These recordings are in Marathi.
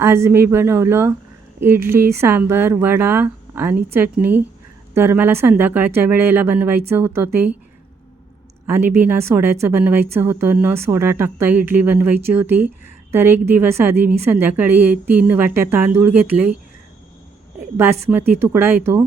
आज मी बनवलं इडली सांबार वडा आणि चटणी. तर मला संध्याकाळच्या वेळेला बनवायचं होतं ते. आणि बिना सोड्याचं बनवायचं होतं. न सोडा टाकता इडली बनवायची होती. तर एक दिवस आधी मी संध्याकाळी तीन वाट्या तांदूळ घेतले. बासमती तुकडा येतो.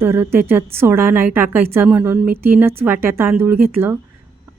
तर त्याच्यात सोडा नाही टाकायचा म्हणून मी तीनच वाट्या तांदूळ घेतलं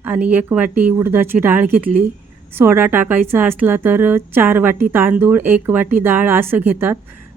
आणि एक वाटी उडदाची डाळ घेतली. सोडा टाकायचा असला तर चार वाटी तांदूळ एक वाटी डाळ असं घेतात.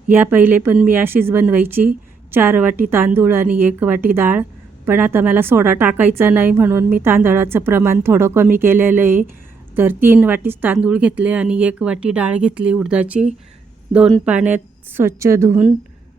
या पहिले पण मी अशीच बनवायची. चार वाटी तांदूळ आणि एक वाटी डाळ. पण आता मला सोडा टाकायचा नाही म्हणून मी तांदळाचं प्रमाण थोडं कमी केलेलं आहे. तर तीन वाटीच तांदूळ घेतले आणि एक वाटी डाळ घेतली उडदाची. दोन पाण्यात स्वच्छ धुवून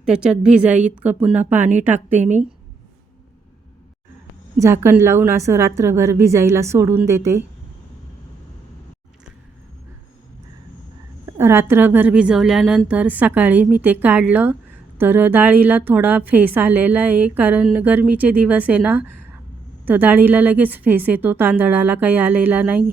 त्याच्यात भिजाई इतकं पुन्हा पाणी टाकते मी. झाकण लावून असं रात्रभर भिजाईला सोडून देते. रात्रभर भिजवल्यानंतर सकाळी मी ते काढलं. तर डाळीला थोडा फेस आलेला आहे कारण गरमीचे दिवस आहे ना. तर डाळीला लगेच फेस येतो तांदळाला काही आलेला नाही.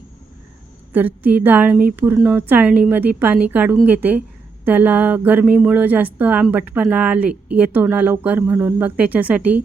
तर ती डाळ मी पूर्ण चाळणीमध्ये पाणी काढून घेते. त्याला गरमीमुळं जास्त आंबटपणा आले येतो ना लवकर म्हणून. मग त्याच्यासाठी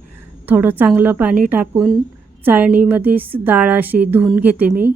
थोडं चांगलं पाणी टाकून चाळणीमध्येच डाळ अशी धुवून घेते मी.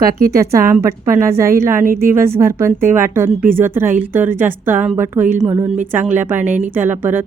का की त्याचा आंबटपणा जाईल आणि दिवसभर पण ते वाटण भिजत राहील तर जास्त आंबट होईल म्हणून मी चांगल्या पाण्याने त्याला परत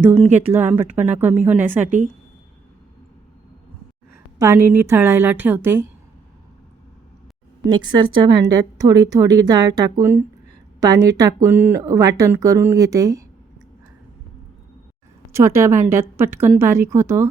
धुवून घेतलं आंबटपणा कमी होण्यासाठी. पाणी निथळायला ठेवते. मिक्सरच्या भांड्यात थोडी थोडी डाळ टाकून पाणी टाकून वाटण करून घेते. छोट्या भांड्यात पटकन बारीक होतं.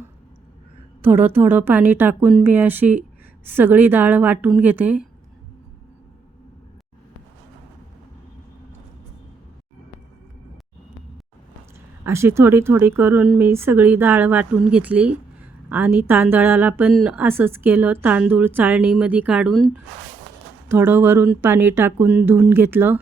थोडं थोडं पाणी टाकून मी अशी सगळी डाळ वाटून घेते. अशी थोडी थोडी करून मी सगळी डाळ वाटून घेतली. आणि तांदळाला पण असंच केलं. तांदूळ चाळणीमध्ये काढून थोडं वरून पाणी टाकून धुवून घेतलं.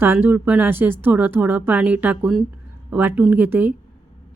तांदूळ पण असेच थोडं थोडं पाणी टाकून वाटून घेते.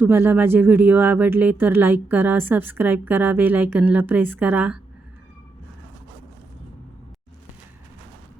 तुम्हाला माझे व्हिडिओ आवडले तर लाईक करा सबस्क्राईब करा बेल आयकनला प्रेस करा.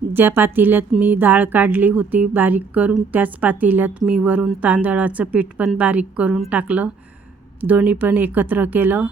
ज्या पातेल्यात मी डाळ काढली होती बारीक करून त्याच पातेल्यात मी वरून तांदळाचं पीठ पण बारीक करून टाकलं. दोन्ही पण एकत्र केलं.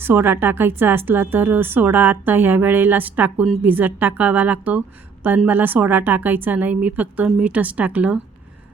सोडा टाकायचा असला तर सोडा आत्ता ह्या वेळेलाच टाकून भिजत टाकावा लागतो. पण मला सोडा टाकायचा नाही मी फक्त मीठच टाकलं.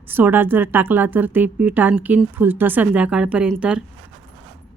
सोडा जर टाकला तर ते पीठ आणखीन फुलतं संध्याकाळपर्यंत.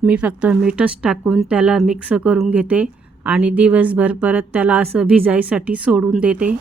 मी फक्त मीठच टाकून त्याला मिक्स करून घेते आणि दिवसभर परत त्याला असं भिजायसाठी सोडून देते.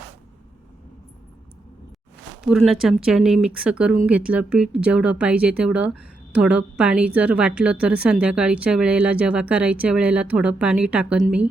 पूर्ण चमच्याने मिक्स करून घेतलं पीठ जेवढं पाहिजे तेवढं. थोडं पाणी जर वाटलं तर संध्याकाळीच्या वेळेला जेव्हा करायच्या वेळेला थोडं पाणी टाकन मी.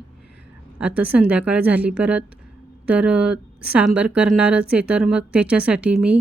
आता संध्याकाळ झाली परत. तर सांबार करणारच आहे तर मग त्याच्यासाठी मी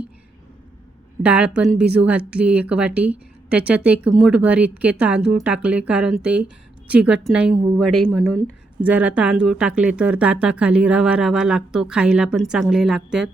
डाळ पण भिजू घातली एक वाटी. त्याच्यात एक मुठभर इतके तांदूळ टाकले कारण ते चिगट नाही वडे म्हणून. जरा तांदूळ टाकले तर दाताखाली रवा रवा लागतो खायला पण चांगले लागतात.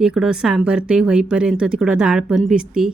इकडं सांबार ते होईपर्यंत तिकडं डाळ पण भिजती.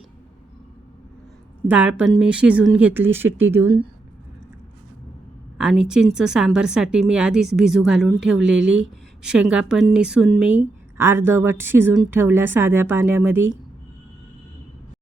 डाळ पण मी शिजून घेतली शिट्टी देऊन. आणि चिंच सांबारसाठी मी आधीच भिजू घालून ठेवलेली. शेंगा पण निसून मी अर्धवट शिजून ठेवल्या साध्या पाण्यामध्ये.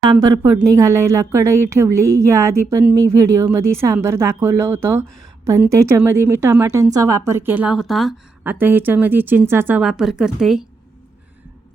सांबर फोडणी घालायला कढई ठेवली. याआधी पण मी व्हिडिओमध्ये सांबर दाखवलं होतं पण त्याच्यामध्ये मी टमाट्यांचा वापर केला होता. आता ह्याच्यामध्ये चिंचाचा वापर करते.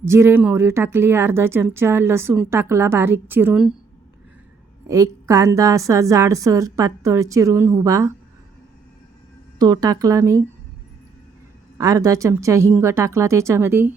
जिरे मोहरी टाकली अर्धा चमचा लसूण टाकला बारीक चिरून. एक कांदा असा जाडसर पातळ चिरून उभा. तो टाकला मी. अर्धा चमचा हिंग टाकला त्याच्यामध्ये.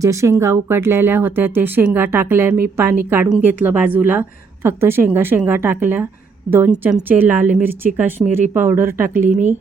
ज्या शेंगा उकडलेल्या होत्या ते शेंगा टाकल्या. मी पाणी काढून घेतलं बाजूला. फक्त शेंगा शेंगा टाकल्या. दोन चमचे लाल मिरची काश्मीरी पावडर टाकली मी.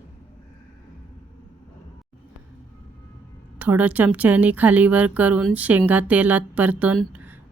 थोडं चमच्याने खालीवर करून शेंगा तेलात परतून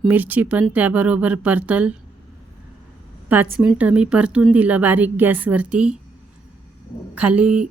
मिरची पण त्याबरोबर परतल. पाच मिनटं मी परतून दिलं बारीक गॅसवरती. खाली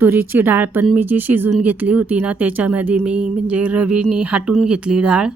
तुरीची डाळ पण मी जी शिजून घेतली होती ना त्याच्यामध्ये मी म्हणजे रवीनी हाटून घेतली डाळ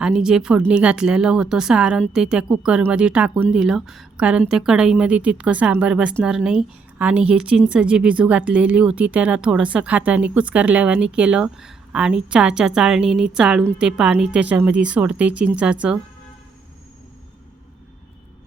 आणि जे फोडणी घातलेलं होतं सारण ते त्या कुकरमध्ये टाकून दिलं कारण त्या कढईमध्ये तितकं सांबार बसणार नाही. आणि हे चिंच जी भिजू घातलेली होती त्याला थोडंसं खाताने कुचकरल्यावानी केलं आणि चहाच्या चाळणीने चाळून ते पाणी त्याच्यामध्ये सोडते चिंचाचं.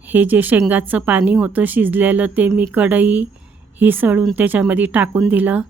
हे जे शेंगाचं पाणी होतं शिजलेलं ते मी कढई ही सळून त्याच्यामध्ये टाकून दिलं.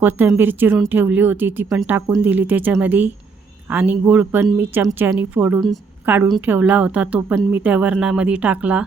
कोथिंबीर चिरून ठेवली होती ती पण टाकून दिली त्याच्यामध्ये. आणि गूळ पण मी चमच्याने फोडून काढून ठेवला होता तो पण मी त्या वरणामध्ये टाकला.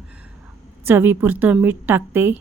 चवीपुरतं मीठ टाकते.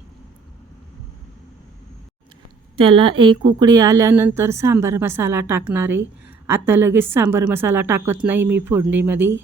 त्याला एक उकळी आल्यानंतर सांबार मसाला टाकणार. आहे आता लगेच सांबार मसाला टाकत नाही मी फोडणीमध्ये.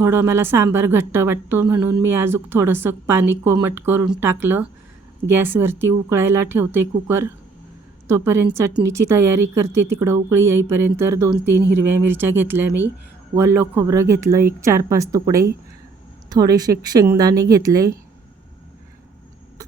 थोडं मला सांबार घट्ट वाटतो म्हणून मी अजून थोडंसं पाणी कोमट करून टाकलं. गॅसवरती उकळायला ठेवते कुकर. तोपर्यंत चटणीची तयारी करते. तिकडं उकळी येईपर्यंत दोन तीन हिरव्या मिरच्या घेतल्या मी. वल्लं खोबरं घेतलं एक चार पाच तुकडे. थोडेसे शेंगदाणे घेतले.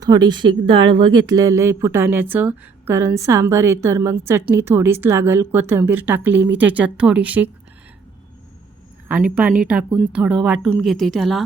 थोडीशी डाळवं घेतलेलं आहे फुटाण्याचं. कारण सांबार आहे तर मग चटणी थोडीच लागल. कोथिंबीर टाकली मी त्याच्यात थोडीशी. आणि पाणी टाकून थोडं वाटून घेते त्याला.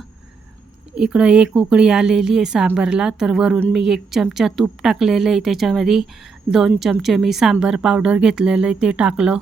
इकडं एक उकळी आलेली आहे सांबारला तर वरून मी एक चमचा तूप टाकलेलं आहे. त्याच्यामध्ये दोन चमचे मी सांबार पावडर घेतलेलं आहे ते टाकलं.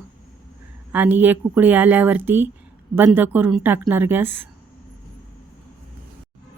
आणि एक उकळी आल्यावरती बंद करून टाकणार गॅस.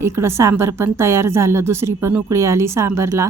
इकडं सांबार पण तयार झालं दुसरी पण उकळी आली सांबारला.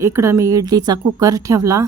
इकडं मी इडलीचा कुकर ठेवला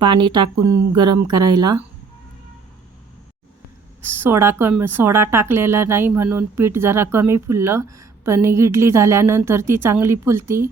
पाणी टाकून गरम करायला. सोडा कमी सोडा टाकलेला नाही म्हणून पीठ जरा कमी फुललं पण इडली झाल्यानंतर ती चांगली फुलती.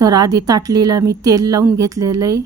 तर आधी ताटलीला मी तेल लावून घेतलेलं आहे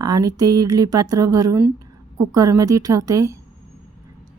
आणि ते इडली पात्र भरून कुकरमध्ये ठेवते.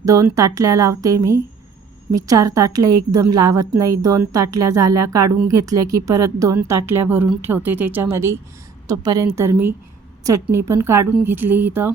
दोन ताटल्या लावते मी. मी चार ताटल्या एकदम लावत नाही. दोन ताटल्या झाल्या काढून घेतल्या की परत दोन ताटल्या भरून ठेवते त्याच्यामध्ये. तोपर्यंत मी चटणी पण काढून घेतली इथं.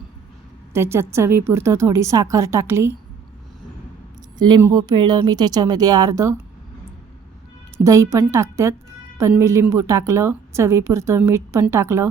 त्याच्यात चवीपुरतं थोडी साखर टाकली. लिंबू पिळलं मी त्याच्यामध्ये अर्धं. दही पण टाकतात पण मी लिंबू टाकलं. चवीपुरतं मीठ पण टाकलं.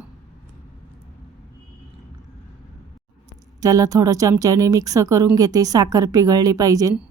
त्याला थोडं चमच्याने मिक्स करून घेते. साखर पिघळली पाहिजे.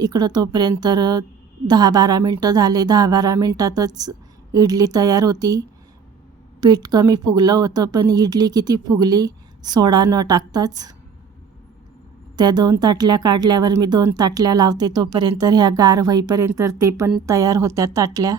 इकडं तोपर्यंत तर दहा बारा मिनटं झाले. दहा बारा मिनटातच इडली तयार होती. पीठ कमी फुगलं होतं पण इडली किती फुगली सोडा न टाकताच. त्या दोन ताटल्या काढल्यावर मी दोन ताटल्या लावते तोपर्यंत ह्या गार होईपर्यंत ते पण तयार होत्या ताटल्या.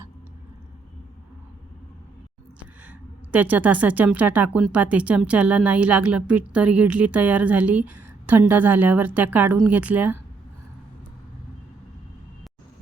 त्याच्यात असा चमचा टाकून पाते. चमच्याला नाही लागलं पीठ तर इडली तयार झाली. थंड झाल्यावर त्या काढून घेतल्या.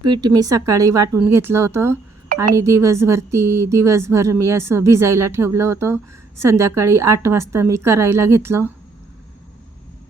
पीठ मी सकाळी वाटून घेतलं होतं आणि दिवसभर ती दिवसभर मी असं भिजायला ठेवलं होतं. संध्याकाळी आठ वाजता मी करायला घेतलं.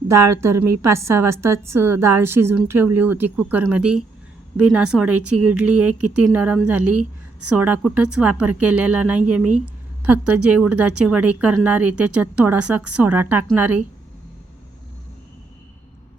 डाळ तर मी पाच सहा वाजताच डाळ शिजून ठेवली होती कुकरमध्ये. बिना सोड्याची इडली आहे किती नरम झाली. सोडा कुठंच वापर केलेला नाही आहे मी. फक्त जे उडदाचे वडे करणारे त्याच्यात थोडासा सोडा टाकणारे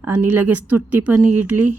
आणि लगेच तुटती पण इडली.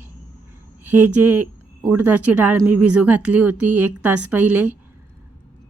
हे जे उडदाची डाळ मी भिजू घातली होती एक तास पहिले.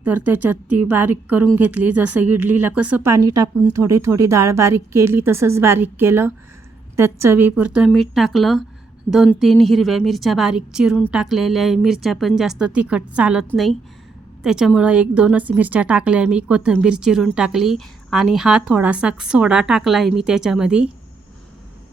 तर त्याच्यात ती बारीक करून घेतली. जसं इडलीला कसं पाणी टाकून थोडी थोडी डाळ बारीक केली तसंच बारीक केलं. त्यात चवीपुरतं मीठ टाकलं. दोन तीन हिरव्या मिरच्या बारीक चिरून टाकलेल्या आहे. मिरच्या पण जास्त तिखट चालत नाही. त्याच्यामुळं एक दोनच मिरच्या टाकल्या मी. कोथिंबीर चिरून टाकली आणि हा थोडासा सोडा टाकला आहे मी त्याच्यामध्ये.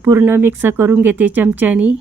पूर्ण मिक्स करून घेते चमच्यानी.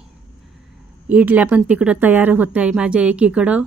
इडल्या पण तिकडं तयार होत आहे माझ्या एकीकडं.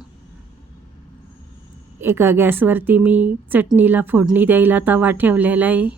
एका गॅसवरती मी चटणीला फोडणी द्यायला तवा ठेवलेला आहे.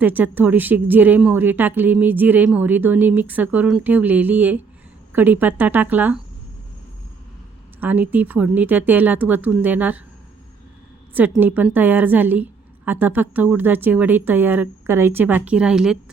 त्याच्यात थोडीशी जिरे मोहरी टाकली. मी जिरे मोहरी दोन्ही मिक्स करून ठेवलेली आहे. कढीपत्ता टाकला. आणि ती फोडणी त्या तेलात वतून देणार. चटणी पण तयार झाली. आता फक्त उडदाचे वडे तयार करायचे बाकी राहिलेत.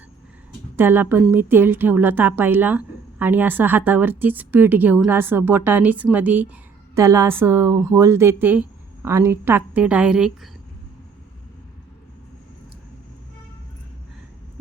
त्याला पण मी तेल ठेवलं तापायला. आणि असं हातावरतीच पीठ घेऊन असं बोटानीच मध्ये त्याला असं होल देते आणि टाकते डायरेक्ट.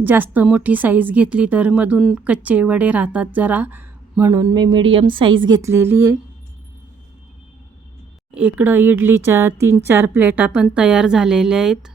जास्त मोठी साईज घेतली तर मधून कच्चे वडे राहतात जरा म्हणून मी मीडियम साईज घेतलेली आहे. इकडं इडलीच्या तीन चार प्लेटा पण तयार झालेल्या आहेत.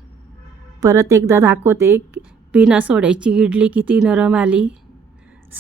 परत एकदा दाखवते पिना सोड्याची इडली किती नरम आली.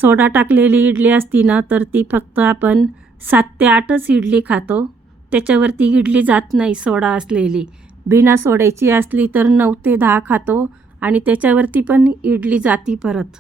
सोडा टाकलेली इडली असती ना तर ती फक्त आपण सात ते आठच इडली खातो. त्याच्यावरती इडली जात नाही सोडा असलेली. बिना सोड्याची असली तर नऊ ते दहा खातो आणि त्याच्यावरती पण इडली जाती परत.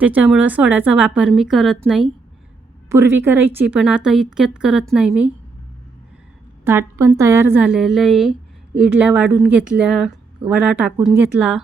त्याच्यामुळं सोड्याचा वापर मी करत नाही. पूर्वी करायची पण आता इतक्यात करत नाही मी. ताट पण तयार झालेलं आहे. इडल्या वाढून घेतल्या वडा टाकून घेतला.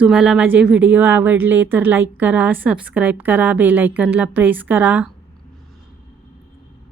तुम्हाला माझे व्हिडिओ आवडले तर लाईक करा सबस्क्राईब करा बेल आयकनला प्रेस करा.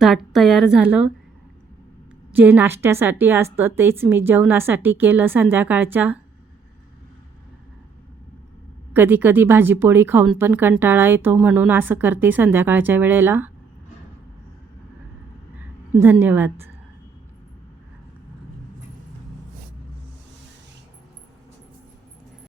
ताट तयार झालं. जे नाश्त्यासाठी असतं तेच मी जेवणासाठी केलं संध्याकाळच्या. कधी कधी भाजीपोळी खाऊन पण कंटाळा येतो म्हणून असं करते संध्याकाळच्या वेळेला. धन्यवाद.